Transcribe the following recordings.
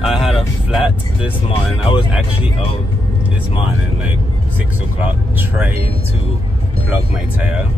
I had a flat this morning. I was actually out this morning, like six o'clock, trying to plug my tire.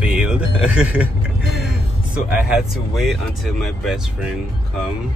Failed. so I had to wait until my best friend come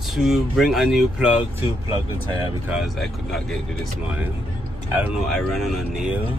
to bring a new plug to plug the tire because I could not get it this morning. I don't know, I ran on a nail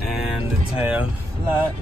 and the tire flat.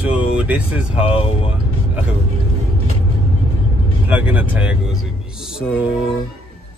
So this is how plugging a tire goes with me. So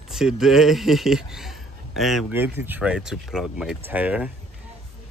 today I am going to try to plug my tire.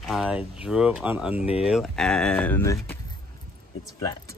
I drove on a nail and it's flat.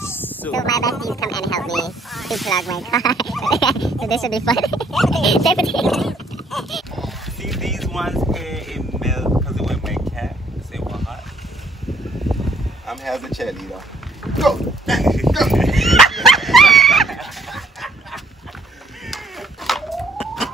So my besties come and help me to plug my car. so this should be fun. See these ones here in milk because it went my cat. Say what hot? I'm here as a cheerleader. Go!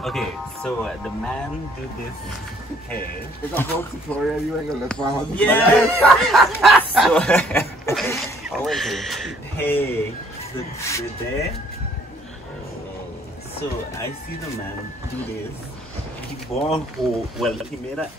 Okay, so uh, the man do this hair. It's a whole tutorial you ain't gonna look for to Yes. so How it? hey, the, the there. So I see the man do this. He a hole. Well, he made a.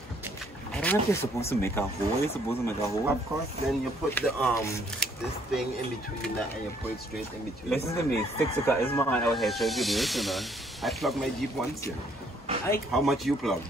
I don't know if you're supposed to make a hole. You're supposed to make a hole. Of course, then you put the um this thing in between that and you put it straight in between. Listen to me. Six o'clock is my out here trying to do this, you know. I plug my Jeep once, yeah. I How much you plug?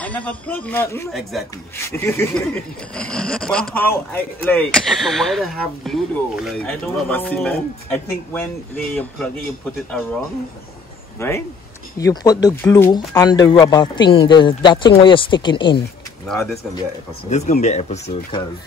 I never plug nothing. Exactly. But how I like? So why they have glue though? Like I don't rubber know. cement? I think when they plug it, you put it around, right? You put the glue on the rubber thing, the that thing where you're sticking in. Nah, this gonna be an episode. This gonna be an episode, cause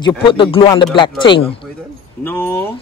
You put the glue on the black thing. no.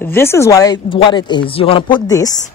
This is what it, what it is. You're gonna put this,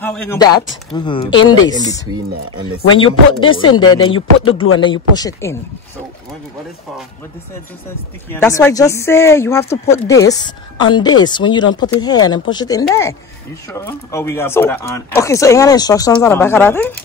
How I gonna that, In in this. between that and the When you put this in there, then you put the glue and then you push it in. So what, what is for? What they said just a sticky. That's why I just say you have to put this on this when you don't put it here and then push it in there. You sure? Oh, we gotta So, put it on. okay, so you got instructions on the back of that thing?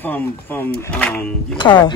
From from um. Car.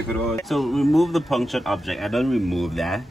So remove the punctured object. I don't remove that.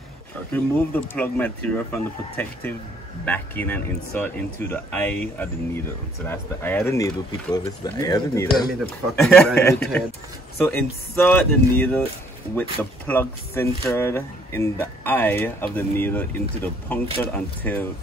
Remove the plug material from the protective backing and insert into the eye of the needle. So that's the eye of the needle, people. This is the eye of the needle. the fucking brand new head. So insert the needle with the plug centered in the eye of the needle into the puncture until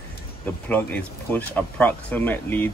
the plug is pushed approximately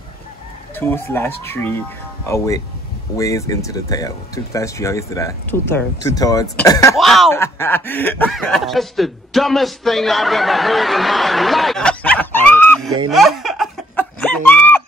two slash three away ways into the tail. Two thirds, three, how you say that? Two thirds. Two thirds. Wow! That's the dumbest thing I've ever heard in my life. You getting that? You getting that?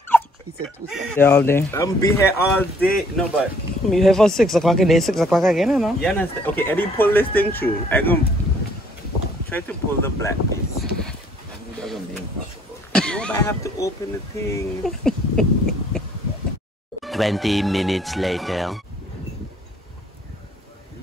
He said two seconds. Yeah, all day. I'm be here all day. No, but You here for six o'clock and then six o'clock again, you know? you understand? Okay, Eddie, pull this thing through. I'm gonna try to pull the black piece. That's gonna be impossible. No, but I have to open the thing. 20 minutes later.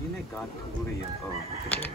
You know, God cool you. Oh, look at this.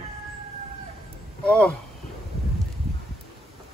Oh.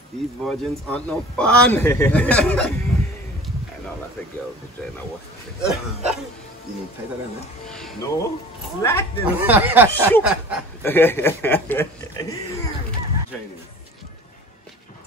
These virgins aren't no fun. I know that's a girl picture and I was you need tighter than that. Eh? No, slack this. Training.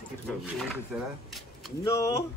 Take it from me. No.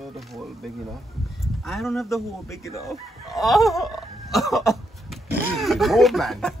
You the hole big enough? I don't have the hole big enough. Oh. More man.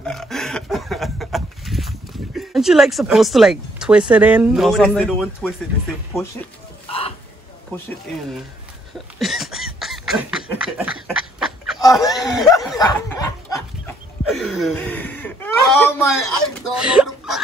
Aren't you like supposed to like twist it in No, or they say something? don't twist it. They say push it. Push it in. oh my, I don't know what the fuck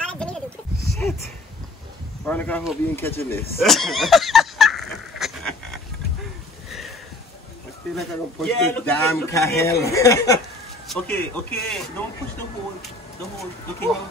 I'm doing. Veronica, I hope you didn't catch this. I feel like I'm gonna push Yeah, this damn it, look at kahel. Okay, okay. Don't push the hole. The hole. Okay. now.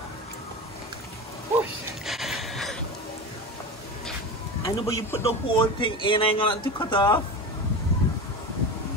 I know, but you put the whole thing in. I ain't gonna to cut off.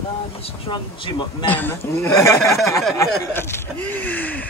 Lord, you strong Jim up, man.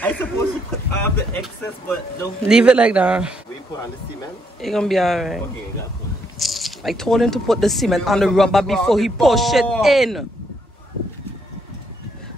I supposed to put off the excess, but don't. Leave it like that. We put on the cement. It's gonna be alright. Okay. I told him to put the cement on the rubber before he push it in.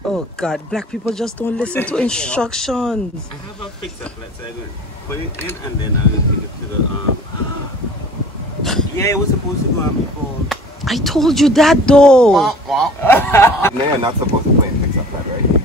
Oh God, black people just don't listen to instructions. I have a fix up, let's say I'm gonna put it in and then I'm gonna take it to the um. Yeah, it was supposed to go on before. I told you that though. no, you're not supposed to put in fix up that, right?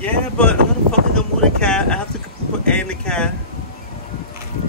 Yeah, but how the fuck is gonna move the car? I have to put air in the car.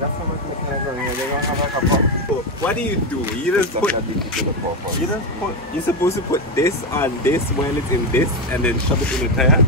That's how much mechanics. They don't have like a pump. What do you do? You just That's put not the to the purpose. You just put, you're supposed to put this on this while it's in this and then shove it in the tire?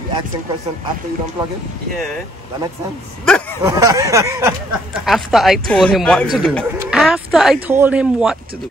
You asking question after you don't plug it? Yeah. That makes sense. After I told him what to do. After I told him what to do.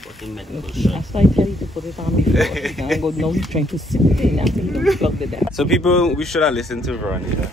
Fucking medical shit. After I tell you to put it on before, now, go, now he's trying to sit in after he don't plug the down. So people, we should have listened to Veronica.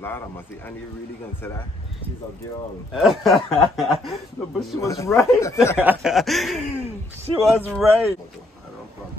Lord, I must say, and you really gonna say that? She's a girl. no, but she was right. she was right. I don't plug.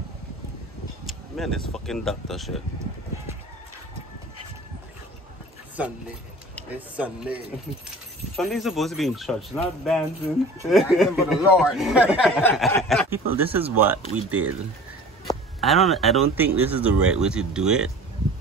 Man, this fucking doctor shit. Sunday. It's Sunday. Sunday's supposed to be in church, not dancing. Thank for the Lord. People, this is what we did. I don't I don't think this is the right way to do it.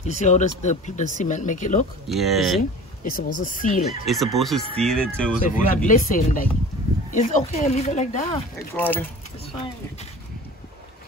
You see how this, the, the cement make it look? Yeah. You see? It's supposed to seal it. It's supposed to seal it, so it was So if you supposed to had be. listen, like, it's okay, leave it like that. Hey, God. It's fine.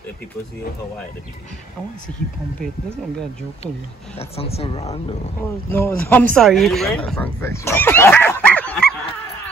The people see how wide the people. I want to see he pump it. This is gonna be a joke to me. That sounds so random. Oh, no, I'm sorry. That sounds sexual.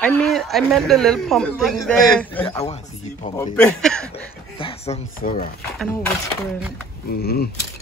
I mean, I meant the little pump thing there. Yeah, I want to see you pump it. That sounds so wrong. I know whispering. Mm-hmm.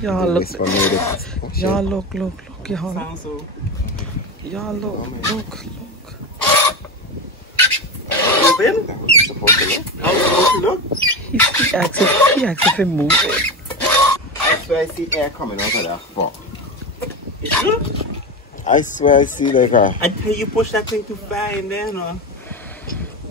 Y'all look, Whisper made it. Y'all look, look, look, y'all, y'all look, look, look. Open? That was supposed to look. How it's supposed to look? He, he asked if, he asked if he move it. I swear I see air coming out of that fuck. You sure? I swear I see like uh, a... Until you push that thing too far in there, no?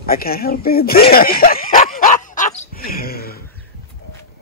I can't help it.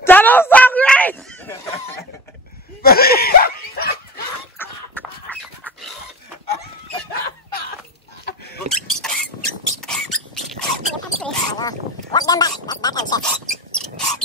That don't sound right!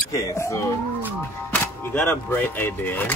Okay, so we got a bright idea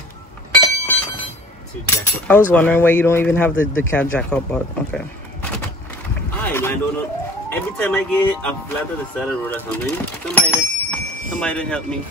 to. I was wondering why you don't even have the, the cat jack up, but okay. I man, don't know. Every time I get a flat on the side of the road or something, somebody, somebody help me.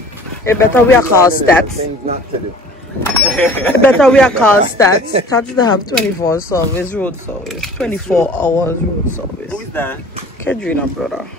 It better we are called stats. Things not to do. It better we are called stats. Stats they have 24 service, road service. 24 hours road service. Who is that? Kedrina, brother.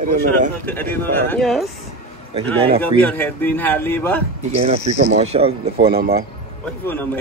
I don't Should know I, that. I didn't know that. Yes. But he And I getting ain't a gonna be free, on head doing hard labor. he getting a free commercial, the phone number. What phone number?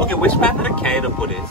Okay, which part of the car to put this?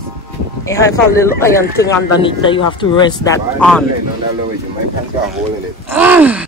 It has a little iron thing underneath that you have to rest that Why on. a. Ah.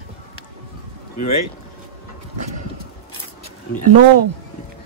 You right? No.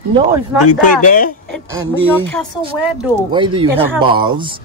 No, it's not Do we put that. it there? It, And but your the- castle where though? Why do you It have have- balls?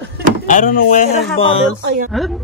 I don't know where It I have have a little balls. iron.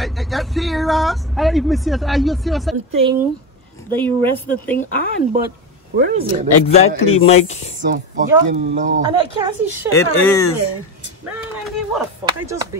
You serious? I don't even serious. Are you serious? thing that you rest the thing on, but where is it? Exactly, Mike. So Yo, fucking low. And I can't see shit. It on is. anything. Man, I mean, what the fuck? I just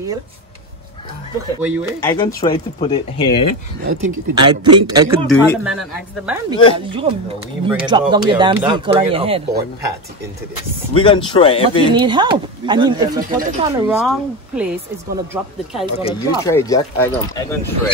bailed. Where you at? I can try to put it here. I think you could. I think I You could want do to call the man and ask the man because you gonna We you bringing drop up- down your are damn not vehicle on your head. Boy Patty into this. We can try. But If you need help. I mean, if you put it on the wrong place, it's gonna drop. The car is Okay, gonna drop. Okay, you drop. try, Jack. I am. I can try.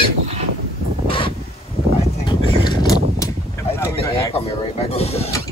I think. I think the air coming right back out.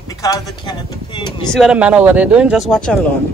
Because the cat thing. You see what the man over there doing? Just watch and learn.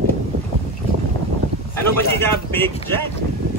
I know, but he got big jack.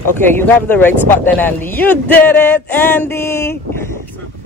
Okay, you have the right spot then, Andy. You did it, Andy.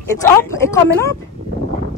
It's up. It's coming up.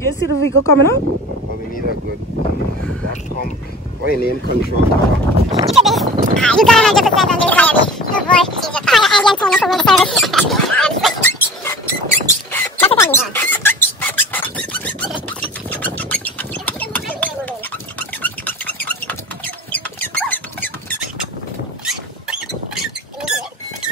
You see the vehicle coming up? But we need a good. Um, that pump. What your name control? You got 100% on the economy. Good boy. Hire Andy Antonio for room service. That's what I need.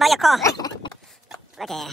About your car. okay,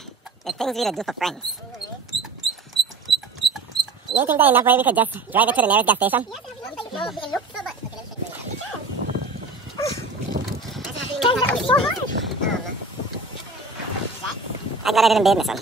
the things we to do for friends. You don't think that enough way we could just drive it to the nearest gas station? Guys, that was so hard. I'm glad I didn't bathe, son.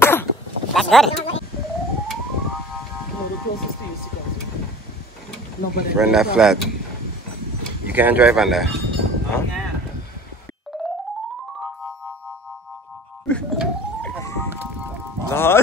That's good. Run that flat. You can't drive on there. Huh?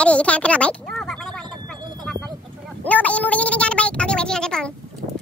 Eddie, you can't pedal a bike? No, but when I go on the front, you need to have solid. No, but you moving, you didn't get on the bike. I'll be weighing 300 pounds.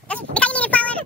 That's because you needed power.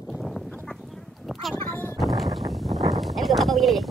Let me go papa wheelie.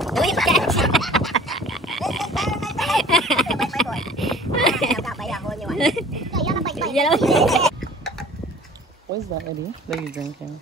What's that, Eddie? That you drinking?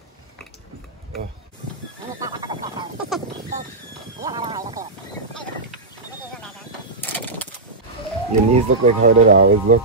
Your knees look like how they always look.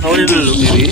How did it look, Eddie?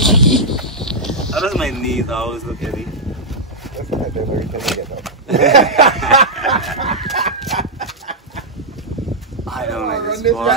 How does my knees always look, Eddie? Just like that every time you get up. I don't like this this boy.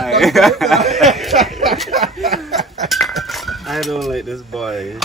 I don't like this boy.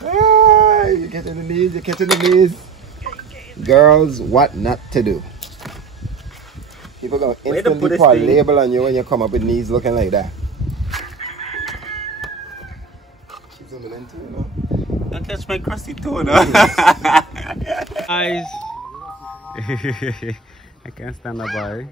Ah, you're in the knees, you're in the knees. Girls, what not to do. People gonna Way to put instantly put a thing. label on you when you come up with knees looking like that. She's zooming in too, you know. Don't catch my crusty toe now. Guys. I can't stand that boy.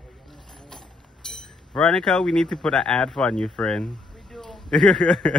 Veronica, we need to put an ad for a new friend. We do.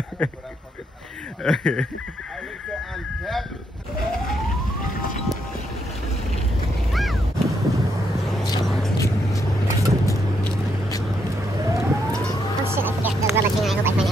Oh shit, I forget the rubber thing. I hope I find